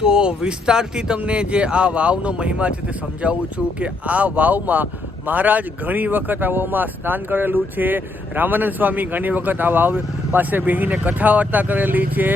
તો વિસ્તારથી તમને જે આ વાવનો મહિમા છે તે સમજાવું છું કે આ વાવમાં મહારાજ ઘણી વખત આ વાવમાં સ્નાન કરેલું છે. રામાનંદ સ્વામી ઘણી વખત આ વાવ પાસે બેહીને કથા વાર્તા કરેલી છે.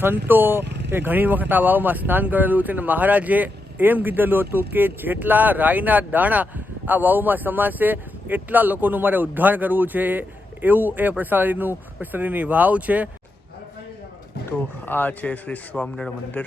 સંતો એ ઘણી વખત આ વાવમાં સ્નાન કરેલું છે અને મહારાજે એમ કીધેલું હતું કે જેટલા રાઈના દાણા આ વાવમાં સમાશે, એટલા લોકોનું મારે ઉદ્ધાર કરવું છે. એવું એ પ્રસાદીનું, પ્રસાદીની વાવ છે. તો આ છે શ્રી સ્વામિનારાયણ મંદિર.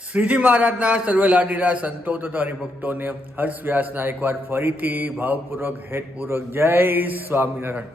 શ્રીજી મહારાજના સર્વે લાડીલા સંતો તથા હરિભક્તોને હર્ષ વ્યાસના એકવાર ફરીથી ભાવપૂર્વક, હેતપૂર્વક જય સ્વામિનારાયણ.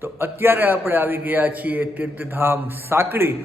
તો અત્યારે આપણે આવી ગયા છીએ તીર્થધામ સાંકળી.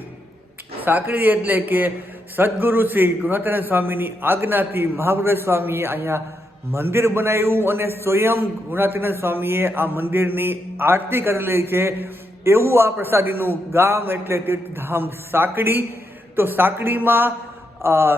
સાંકળી એટલે કે સદગુરુ શ્રી ગુણાતન સ્વામીની આજ્ઞાથી મહાપ્રભુ સ્વામીએ અહીંયા મંદિર બનાવ્યું અને સ્વયં ગુણાતીનાથ સ્વામીએ આ મંદિરની આરતી કરેલી છે. એવું આ પ્રસાદીનું ગામ એટલે તીર્થધામ સાંકડી. તો સાંકડીમાં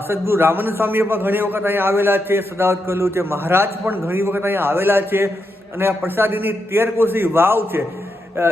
સદગુરુ રામાનંદ સ્વામીએ પણ ઘણી વખત અહીંયા આવેલા છે. સદાવત કરેલું છે, મહારાજ પણ ઘણી વખત અહીંયા આવેલા છે. અને આ પ્રસાદીની તેર કોસી વાવ છે.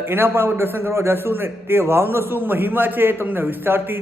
એના પણ દર્શન કરવા જશું ને તે વાવનો શું મહિમા છે તમને વિસ્તારથી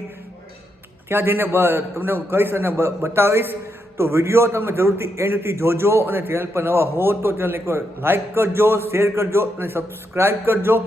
ત્યાં જઈને તમને કહીશ અને બતાવીશ. તો વીડિયો તમે જરૂરથી એન્ડથી જોજો અને ચેનલ પર નવા હો તો ચેનલને એકવાર લાઇક કરજો શેર કરજો અને સબસ્ક્રાઈબ કરજો.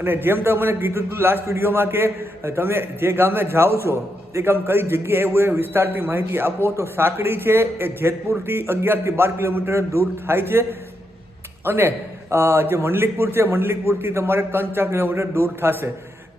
અને જેમ તમે મને કીધું હતું લાસ્ટ વિડીયોમાં કે તમે જે ગામે જાઓ છો, તે ગામ કઈ જગ્યાએ એવું એ વિસ્તારની માહિતી આપો તો સાંકડી છે એ જેતપુરથી અગિયારથી બાર કિલોમીટર દૂર થાય છે. અને જે મંડલિકપુર છે, મંડલિકપુરથી તમારે ત્રણ ચાર કિલોમીટર દૂર થશે.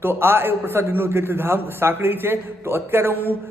તો આ એવું પ્રસાદીનું તીર્થધામ સાંકળી છે. તો અત્યારે હું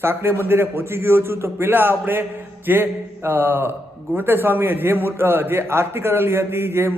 સાંકળી મંદિરે પહોંચી ગયો છું તો પહેલાં આપણે જે અ, સ્વામીએ જે જે આરતી કરેલી હતી જે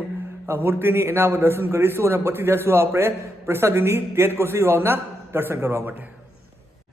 મૂર્તિની એના દર્શન કરીશું અને પછી જશું આપણે પ્રસાદીની તેરકોસી વાવના દર્શન કરવા માટે.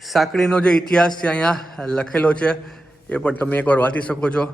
સાંકળીનો જે ઇતિહાસ છે અહીંયા લખેલો છે એ પણ તમે એકવાર વાંચી શકો છો.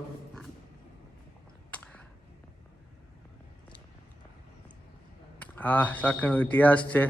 આ સાંકળીનો ઇતિહાસ છે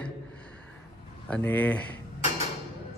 અને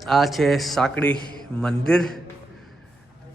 આ છે સાંકળી મંદિર.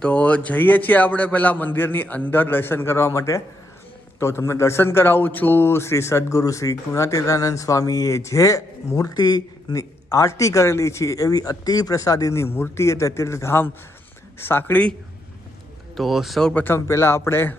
તો જઈએ છીએ આપણે પહેલાં મંદિરની અંદર દર્શન કરવા માટે. તો તમને દર્શન કરાવું છું શ્રી સદગુરુ શ્રી ગુણાતીતાનંદ સ્વામીએ જે મૂર્તિની આરતી કરેલી છે એવી અતિ પ્રસાદીની મૂર્તિ એટલે તીર્થધામ સાંકળી. તો સૌપ્રથમ પહેલાં આપણે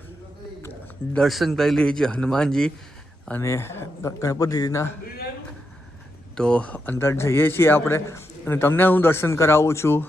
દર્શન કરી લઈએ છીએ હનુમાનજી અને ગણપતિજીના. તો અંદર જઈએ છીએ આપણે. અને તમને હું દર્શન કરાવું છું.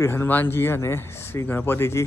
શ્રી હનુમાનજી અને શ્રી ગણપતિજી.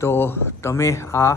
તો તમે આ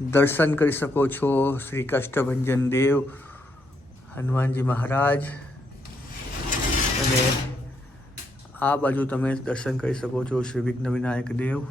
દર્શન કરી શકો છો શ્રી કષ્ટભંજન દેવ, હનુમાનજી મહારાજ. અને આ બાજુ તમે દર્શન કરી શકો છો શ્રી વિઘ્ન વિનાયક દેવ.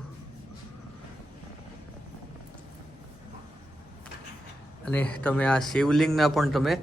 અને તમે આ શિવલિંગના પણ તમે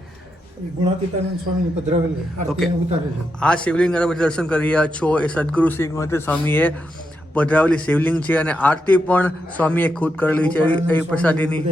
ગુણાતીતાનંદ સ્વામીની પધરાવેલી ઓકે. આ શિવલિંગ તમે દર્શન કરી રહ્યા છો. એ સદગુરુ શ્રી ગુણાતી સ્વામીએ પધરાવેલી શિવલિંગ છે અને આરતી પણ સ્વામીએ ખુદ કરેલી છે એવી પ્રસાદીની.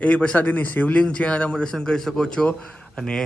એ પ્રસાદીની શિવલિંગ છે તમે દર્શન કરી શકો છો. અને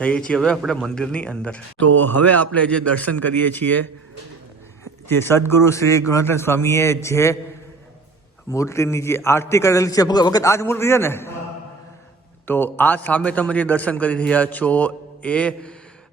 જઈએ છીએ હવે આપણે મંદિરની અંદર. તો હવે આપણે જે દર્શન કરીએ છીએ જે સદગુરુ શ્રી ગુણાતન સ્વામીએ જે મૂર્તિની જે આરતી કરેલી છે. વખત વખત આ જ મૂર્તિ છે ને? તો આ સામે તમે જે દર્શન કરી રહ્યા છો એ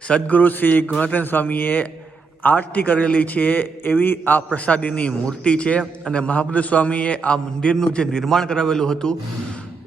સદગુરુ શ્રી ગુણાતન સ્વામીએ આરતી કરેલી છે એવી આ પ્રસાદીની મૂર્તિ છે અને મહાપુરુષ સ્વામીએ આ મંદિરનું જે નિર્માણ કરાવેલું હતું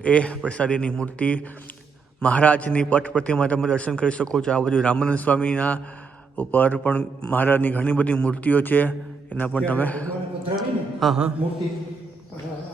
એ પ્રસાદીની મૂર્તિ મહારાજની પટ પ્રતિમા તમે દર્શન કરી શકો છો. આ બધું રામાનંદ સ્વામીના ઉપર પણ મહારાજની ઘણી બધી મૂર્તિઓ છે. એના પણ તમે હા હા. મૂર્તિ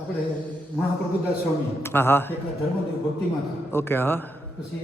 આપણે મહાપ્રભુદાસ સ્વામી હા એક ધર્મદેવ ધર્મદેવ ભક્તિમાતા. ઓકે હા પછી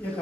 એક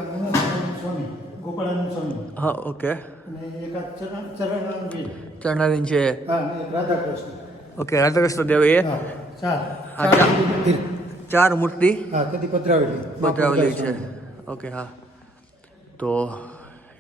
સ્વામી ગોપાળાનંદ સ્વામી. હા ઓકે. અને એક ચરણાનંદ ચરણાનંદ છે. રાધાકૃષ્ણ. ઓકે રાધાકૃષ્ણ દેવ એ? ચાર. ચાર. મૂર્તિ હા કદી પધરાવેલી. બતાવેલી છે. ઓકે હા. તો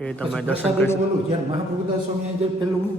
એ તમે દર્શન કરી બોલું જ્યારે મહાપ્રભુદાસ સ્વામી જે પેલું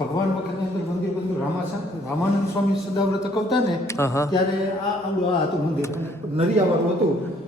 ભગવાન વખતની અંદર મંદિર બધું રામાસા રામાનંદ સ્વામી સદાવ્રત કવતા ને. ત્યારે આ આ હતું મંદિર. નરિયાવાળું હતું.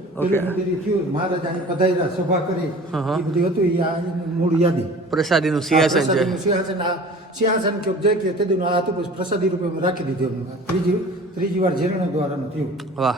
સિંહાસન છે સિંહાસન કે જે કે તે પ્રસાદી રૂપે રાખી દીધું ત્રીજી ત્રીજી વાર જીર્ણ દ્વારા થયું. વાહ.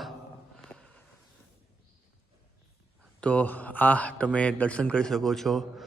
તો આ તમે દર્શન કરી શકો છો.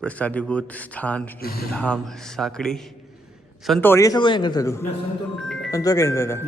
પ્રસાદીભૂત સ્થાન ધામ સાંકડી. સંતો હરીએ શકો નથી થતું? સંતો સંતો કઈ થતા?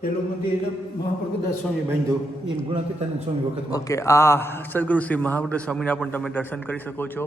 પેલું મંદિર સ્વામી બાંધ્યું એ ગુણાતીતાનંદ સ્વામી વખત ઓકે આ સદગુરુ શ્રી મહાવૃદ્ધ સ્વામીના પણ તમે દર્શન કરી શકો છો.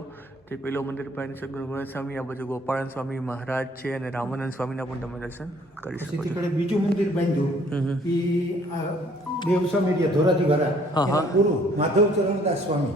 તે પેલો મંદિર પાસે સદગુરુ ગણેશ સ્વામી આ બાજુ ગોપાળન સ્વામી મહારાજ છે અને રામાનંદ સ્વામીના પણ તમે દર્શન કરી શકો છો. બીજું મંદિર બાંધ્યું. એ આ દેવ સ્વામી રહ્યા ધોરાજી વાળા. ગુરુ માધવ ચરણદાસ સ્વામી.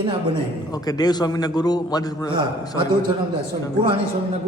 એના બનાવી ઓકે દેવ સ્વામીના ગુરુ માધવ હા માધવ ચરણદાસ સ્વામી.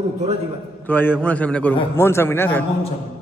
ગુરુ ધોરાજી ધોરાજી ગુરુ. મોહન સ્વામી ના મોહન સ્વામી.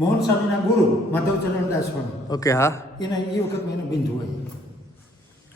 મોહન સ્વામીના ગુરુ માધવ ચરણદાસ સ્વામી. ઓકે હા. એના એ વખતમાં એનું બિંદુ હોય.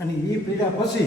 અને એ પીડા પછી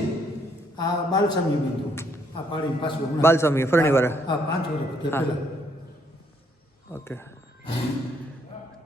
આ બાલસ્વામી બિંદુ આ પાડી પાછું બાલસ્વામી બાલસ્વામી, વાર. હા પાંચ વર્ષ. પહેલા. ઓકે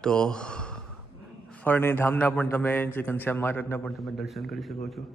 તો ફરણી ધામના પણ તમે જે ઘનશ્યામ મહારાજના પણ તમે દર્શન કરી શકો છો.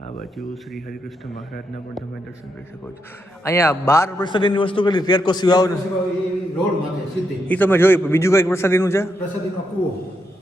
આ બાજુ શ્રી હરિકૃષ્ણ મહારાજના પણ તમે દર્શન કરી શકો છો. અહીંયા બાર પ્રસાદીની વસ્તુ કરી તેર કોશી એ રોડ માથે સીધી. એ તમે જોયું બીજું કંઈક પ્રસાદીનું છે? પ્રસાદીનો કૂવો.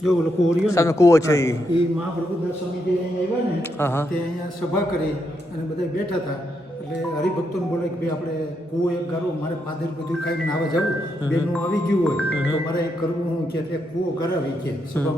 જો ઓલો કૂવો રહ્યો સામે કૂવો છે ઈ. એ મહાપ્રભુદાસ સ્વામી જે અહીંયા આવ્યા ને. તે અહીંયા સભા કરી અને બધા બેઠા હતા. એટલે હરિભક્તોને બોલે કે ભાઈ આપણે કૂવો એક ગારો મારે પાદર બધું ખાઈને નાવા જવું. બેનું આવી ગયું હોય તો મારે કરવું હું કે કૂવો કરાવી કે.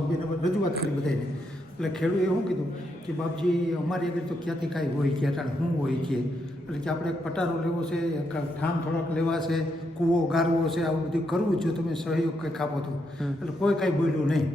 બેને રજૂઆત કરી બધાને એટલે ખેડૂએ શું કીધું કે બાપજી અમારી આગળ તો ક્યાંથી કાંઈ હોય કે અટાણે શું હોય કે? એટલે કે આપણે પટારો લેવો છે ઠામ થોડાક લેવા છે કૂવો ગારવો છે આવું બધું કરવું જો તમે સહયોગ કંઈક આપો તો. એટલે કોઈ કાંઈ બોલ્યું નહીં.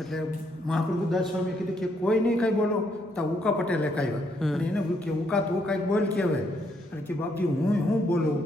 એટલે મહાપ્રભુદાસ સ્વામી કીધું કે કોઈ નહીં કાંઈ બોલો તો ઉકા પટેલે કાંઈ અને એને કે ઉકા તું કાંઈક બોલ કહેવાય. એટલે કે બાપજી હું હું બોલું?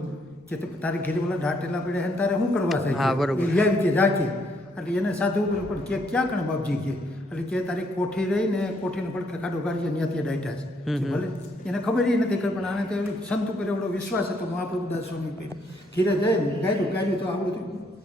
કે તારી ઘેરી બોલા દાટેલા પડ્યા તારે શું કરવા થાય બરોબર. કે જાકી એટલે એને સાધુ ઉપર પણ કે ક્યાં કણે બાપજી કે? એટલે કે તારી કોઠી રહી ને કોઠીને પડખે ખાડો ગાડીએ ત્યાં ત્યાં ડાયટા છે ભલે એને ખબર એ નથી ખબર પણ આને તો સંત ઉપર એવડો વિશ્વાસ હતો મહાપ્રભુદાસ સ્વામી પર. ધીરે જાય ને ગાયું ગાડ્યું તો આવડું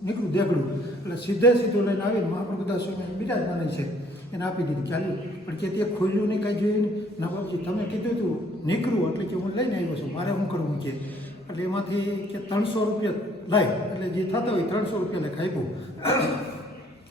નીકળું નીકળ્યું દેખડું એટલે સીધે સીધું લઈને આવીને મહાપ્રભુદાસ સ્વામી બીજા બિરાજમાન છે. એને આપી દીધી ચાલ્યું પણ કે તે ખોલ્યું નહીં કાંઈ જોયું નહીં. ના બાપજી તમે કીધું હતું નીકળું એટલે કે હું લઈને આવ્યો છું. મારે શું કરવું કે? એટલે એમાંથી કે ત્રણસો રૂપિયા લાય. એટલે જે થતા હોય ત્રણસો રૂપિયા લેખા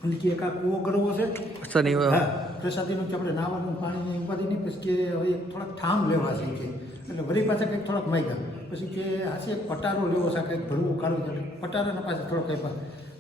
એટલે કે આ કૂવો કરવો છે. પ્રસાદી હા પ્રસાદીનું કે આપણે નાવાનું પાણીની ઉપાધિ નહીં પછી કે હવે થોડાક ઠામ લેવા છે કે. એટલે વળી પાછા કંઈક થોડાક માગ્યા. પછી કે હાશે પટારો લેવો છે કંઈક ભરવું કાઢવું એટલે પટારાના પાસે થોડોક કંઈ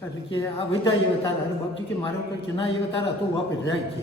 એટલે કે આ વધાઈ એવા તારા. અને બાપજી કે મારે કંઈ કે ના હવે તારા તું વાપરી જાય છે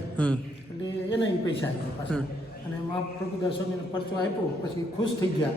એટલે એના પૈસા આપ્યા પાછા. અને મા પ્રભુદાસ સ્વામીને પરચો આપ્યો પછી ખુશ થઈ ગયા.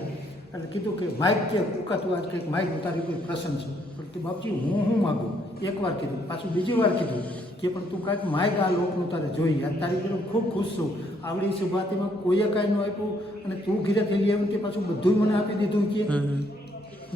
એટલે કીધું કે માઇક કે કુકા તું આજ કંઈક માઇક તારી કોઈ પ્રસન્ન છે. પણ તે બાપજી હું હું માગું? એકવાર કીધું પાછું બીજી વાર કીધું કે પણ તું કાંઈક માઇક આ લોકનું તારે જોઈએ આ તારી પેલું ખૂબ ખુશ છું. આવડી શુભાતીમાં કોઈએ કાંઈ ન આપ્યું અને તું ઘીરેથી લઈ આવ્યું તે પાછું બધું મને આપી દીધું કે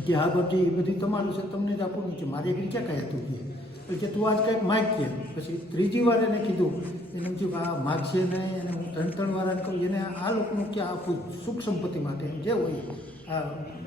કે હા બધી એ બધું તમારું છે તમને જ આપવું કે મારે એવી ક્યાં કાંઈ હતું કે? કે તું આજ કંઈક માગ કે. પછી ત્રીજી વાર એને કીધું એને એમ થયું કે આ માગશે નહીં અને હું ત્રણ ત્રણ વાર કહું એને આ લોકોનું કે આપું સુખ સંપત્તિ માટે એમ જે હોય આ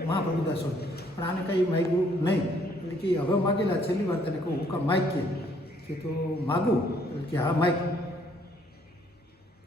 મહાપ્રભુદાસ હોય પણ આને કંઈ માગ્યું નહીં. એટલે કે હવે માગેલા છેલ્લી વાર તને કહું હું કાં માગ કે? તો માગું. એટલે કે હા માગ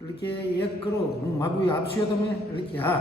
એટલે કે એક કરો હું માગું આપશો તમે? એટલે કે હા.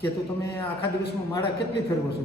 કે તો તમે આખા દિવસમાં માળા કેટલી ફેરવો છો?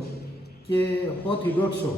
કે સોથી દોઢસો.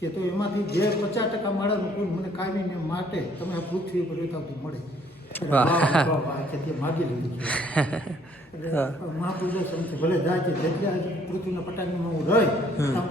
કે તો એમાંથી જે પચાસ ટકા માળાનું કુલ મને કાઢીને માટે તમે આ પૃથ્વી ઉપર વેતાવતી મળે. મહાપુરુષો સમજે ભલે જાય છે. જેટલા પૃથ્વીના પટાંગમાં હું રહી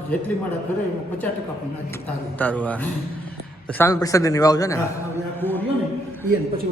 જેટલી માળા ફેરે એમાં પચાસ ટકા પણ નાખી તારું. તારું સામે પ્રસાદીની વાવ છે ને? હા, એ પછી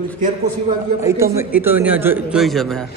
તો એ તો જોઈ છે મેં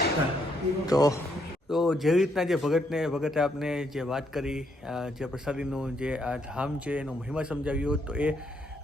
તો તો જેવી રીતના જે ભગતને ભગતે આપને જે વાત કરી જે પ્રસાદીનું જે આ ધામ છે એનો મહિમા સમજાવ્યો તો એ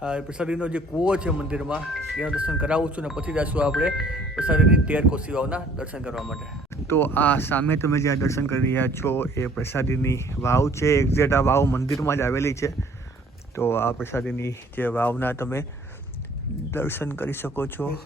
પ્રસાદીનો જે કૂવો છે મંદિરમાં એના દર્શન કરાવું છું અને પછી જઈશું આપણે પ્રસાદીની તેર કોશિકાઓના દર્શન કરવા માટે. તો આ સામે તમે જ્યાં દર્શન કરી રહ્યા છો, એ પ્રસાદીની વાવ છે. એક્ઝેક્ટ આ વાવ મંદિરમાં જ આવેલી છે. તો આ પ્રસાદીની જે વાવના તમે દર્શન કરી શકો છો.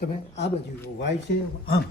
તમે આ બાજુ વાય છે આમ.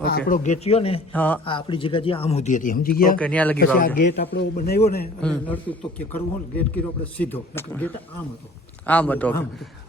આપણો ગેટ રહ્યો ને આપણી જગ્યા જે આમ સુધી હતી સમજી ગયા? પછી આ. ગેટ આપણો બનાવ્યો ને નડતું તો કે કરવું હોય ગેટ કર્યો આપણે સીધો. ગેટ આમ હતો. આમ હતો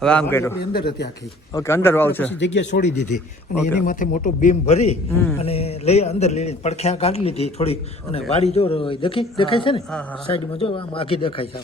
હવે આમ કર્યો. અંદર હતી આખી. ઓકે અંદર વાવ છે. જગ્યા છોડી દીધી. અને એની માથે મોટો બીમ ભરી અને લઈ અંદર લઈ પડખ્યા કાઢી લીધી થોડીક. અને વાડી જો દેખી? દેખાય છે ને. સાઈડમાં જો આમ આખી દેખાય છે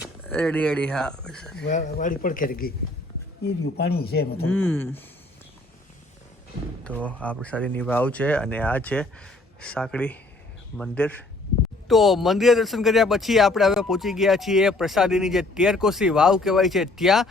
એડી રેડી હા. વાડી પડખે ગઈ. એ રહ્યું પાણી છે એમાં થોડું. તો આ પ્રસાદીની વાવ છે અને આ છે સાંકડી મંદિર. તો મંદિરે દર્શન કર્યા પછી આપણે હવે પહોંચી ગયા છીએ પ્રસાદીની જે તેરકોસી વાવ કહેવાય છે ત્યાં.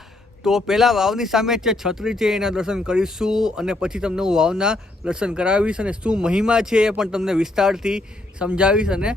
તો પહેલાં વાવની સામે જે છત્રી છે, એના દર્શન કરીશું અને પછી તમને હું વાવના દર્શન કરાવીશ અને શું મહિમા છે એ પણ તમને વિસ્તારથી સમજાવીશ અને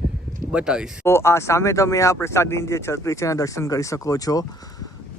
બતાવીશ. તો આ સામે તમે આ પ્રસાદીની જે છત્રી છે એના દર્શન કરી શકો છો.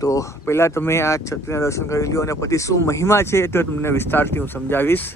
તો પહેલાં તમે આ છત્રીના દર્શન કરી લો અને પછી શું મહિમા છે તો તમને વિસ્તારથી હું સમજાવીશ.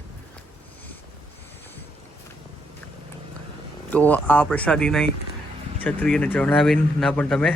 તો આ પ્રસાદીની છત્રી અને ચરણાવીનના પણ તમે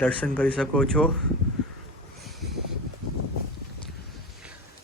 દર્શન કરી શકો છો.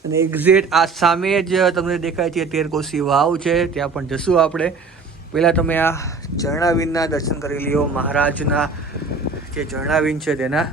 અને એક્ઝેક્ટ આ સામે જ તમને દેખાય છે તેર કોશી વાવ છે, ત્યાં પણ જશું આપણે. પહેલાં તમે આ ચરણાવીનના દર્શન કરી લ્યો, મહારાજના જે ચરણાવીન છે તેના.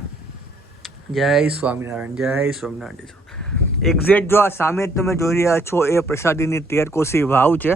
જય સ્વામિનારાયણ જય સ્વામિનારાયણ એક્ઝેક્ટ જો આ સામે તમે જોઈ રહ્યા છો એ પ્રસાદીની તેરકોસી વાવ છે.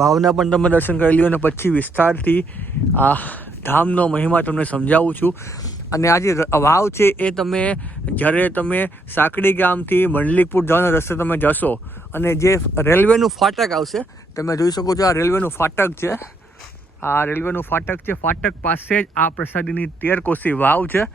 વાવના પણ તમે દર્શન કરી લ્યો અને પછી વિસ્તારથી આ ધામનો મહિમા તમને સમજાવું છું. અને આ જે વાવ છે એ તમે જ્યારે તમે સાંકડી ગામથી મંડલીકપુર જવાના રસ્તે તમે જશો અને જે રેલવેનું ફાટક આવશે, તમે જોઈ શકો છો આ રેલવેનું ફાટક છે. આ રેલવેનું ફાટક છે, ફાટક પાસે જ આ પ્રસાદીની તેરકોસી વાવ છે.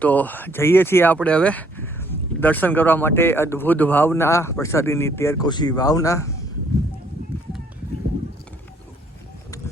તો જઈએ છીએ આપણે હવે દર્શન કરવા માટે અદ્ભુત ભાવના, પ્રસાદીની તેરકોસી વાવના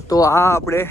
તો આ આપણે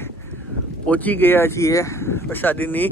પહોંચી ગયા છીએ પ્રસાદીની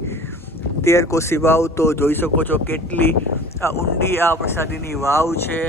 તેરકોસી વાવ તો જોઈ શકો છો કેટલી આ ઊંડી આ પ્રસાદીની વાવ છે.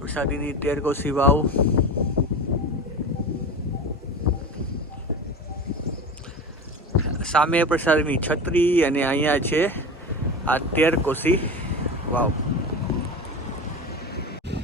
પ્રસાદીની તેરકોસી વાવ સામે પ્રસારની છત્રી અને અહીંયા છે આ તેરકોસી વાવ.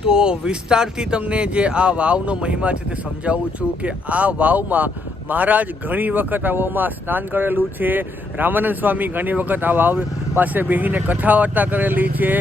તો વિસ્તારથી તમને જે આ વાવનો મહિમા છે તે સમજાવું છું કે આ વાવમાં મહારાજ ઘણી વખત આ વાવમાં સ્નાન કરેલું છે. રામાનંદ સ્વામી ઘણી વખત આ વાવ પાસે બેહીને કથા વાર્તા કરેલી છે.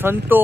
સંતો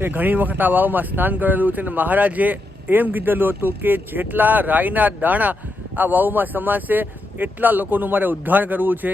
એ ઘણી વખત આ વાવમાં સ્નાન કરેલું છે અને મહારાજે એમ કીધેલું હતું કે જેટલા રાઈના દાણા આ વાવમાં સમાશે એટલા લોકોનું મારે ઉદ્ધાર કરવું છે,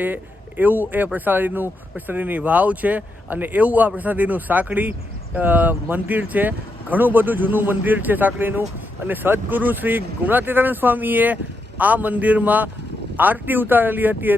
એવું એ પ્રસાદીનું, પ્રસાદીની વાવ છે અને એવું આ પ્રસાદીનું સાંકડી મંદિર છે. ઘણું બધું જૂનું મંદિર છે સાંકડીનું અને સદગુરુ શ્રી ગુણાતીતાનંદ સ્વામીએ આ મંદિરમાં આરતી ઉતારેલી હતી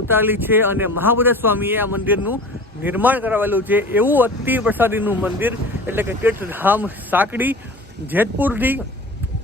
ઉતારેલી છે અને મહાબુદ્ધ સ્વામીએ આ મંદિરનું નિર્માણ કરાવેલું છે. એવું અતિ પ્રસાદીનું મંદિર એટલે કે તીર્થધામ સાંકડી જેતપુરથી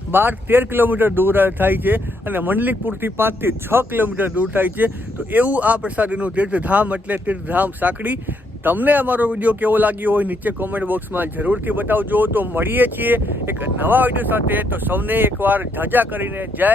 બાર તેર કિલોમીટર દૂર થાય છે અને મંડલિકપુરથી પાંચથી છ કિલોમીટર દૂર થાય છે. તો એવું આ પ્રસાદીનું તીર્થધામ એટલે તીર્થધામ સાંકડી. તમને અમારો વીડિયો કેવો લાગ્યો હોય નીચે કોમેન્ટ બોક્સમાં જરૂરથી બતાવજો. તો મળીએ છીએ એક નવા વીડિયો સાથે. તો સૌને એકવાર ધજા કરીને જય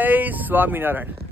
સ્વામિનારાયણ.